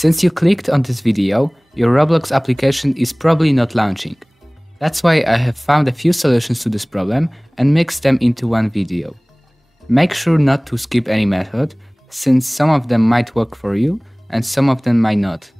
Since you clicked on this video, your Roblox application is probably not launching. That's why I have found a few solutions to this problem and mixed them into one video. Make sure not to skip any method, since some of them might work for you and some of them might not.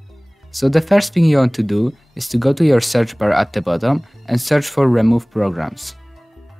So the first thing you want to do is to go to your search bar at the bottom and search for remove programs.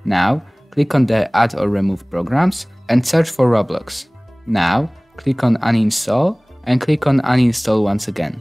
Now, click on the add or remove programs and search for Roblox. Now, click on uninstall and click on uninstall once again.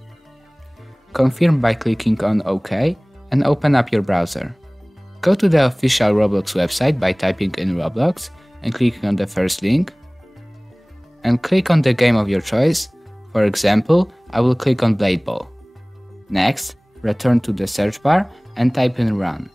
Confirm by clicking on OK and open up your browser. Go to the official Roblox website by typing in Roblox and clicking on the first link. And click on the game of your choice. For example, I will click on Blade Ball. Next, return to the search bar and type in run.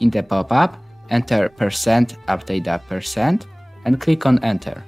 In the pop-up, enter percent appdata percent and click on enter.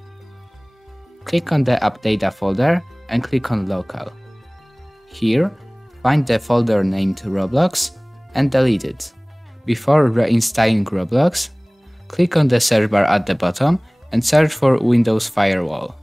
Click on the appdata folder and click on local. Here, find the folder named Roblox and delete it. Before reinstalling Roblox, click on the search bar at the bottom and search for Windows Firewall.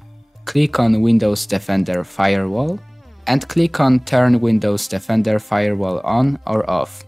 Click on Windows Defender Firewall and click on Turn Windows Defender Firewall on or off.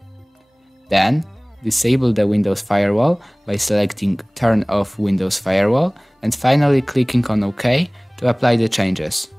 Then, disable the Windows Firewall by selecting Turn off Windows Firewall and finally clicking on OK to apply the changes.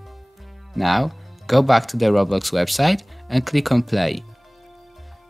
Now, go back to the Roblox website and click on Play.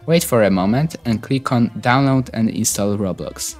Wait for a moment and click on Download and install Roblox.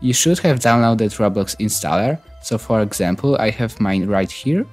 You should have downloaded Roblox installer, so for example I have mine right here,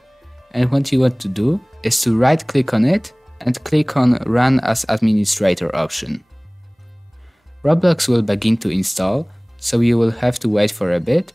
and what you want to do is to right click on it and click on Run as Administrator option. Roblox will begin to install, so you will have to wait for a bit,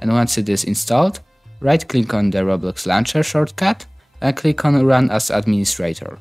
and once it is installed, right click on the Roblox Launcher shortcut and click on Run as Administrator.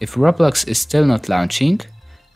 If Roblox is still not launching,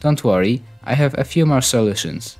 don't worry, I have a few more solutions.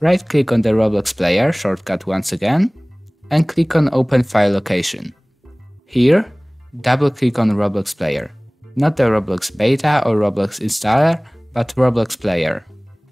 Right click on the Roblox player shortcut once again and click on Open File Location. Here, double click on Roblox player, not the Roblox beta or Roblox installer, but Roblox player.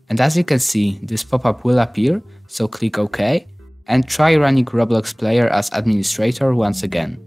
And as you can see, this pop-up will appear, so click OK and try running Roblox player as administrator once again.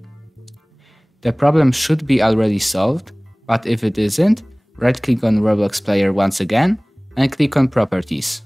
The problem should be already solved, but if it isn't, right click on Roblox player once again and click on properties.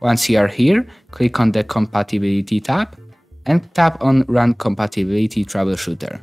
Once you are here, click on the compatibility tab and tap on run compatibility troubleshooter.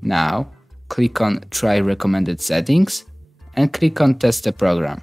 Now, click on try recommended settings and click on test the program.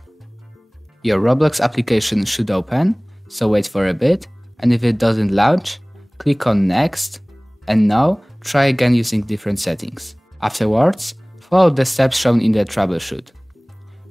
Your Roblox application should open, so wait for a bit and if it doesn't launch, click on next and now try again using different settings. Afterwards, follow the steps shown in the troubleshoot.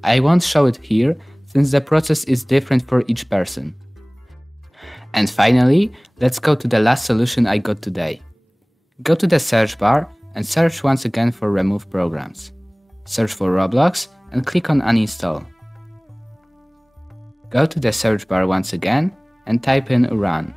I won't show it here since the process is different for each person. And finally, let's go to the last solution I got today. Go to the search bar and search once again for remove programs. Search for Roblox and click on uninstall. Go to the search bar once again and type in run.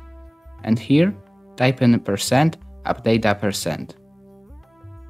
And here, type in percent appdata percent.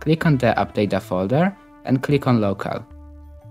Click on the appdata folder and click on local.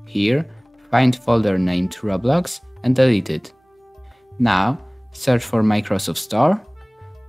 Here, find folder named Roblox and delete it. Now, search for Microsoft Store,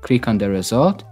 click on the result,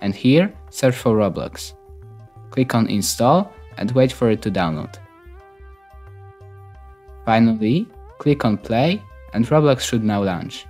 and here, search for Roblox. Click on install and wait for it to download. Finally, click on play and Roblox should now launch.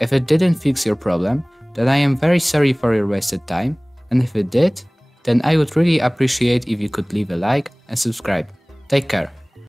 If it didn't fix your problem, then I am very sorry for your wasted time, and if it did, then I would really appreciate if you could leave a like and subscribe. Take care.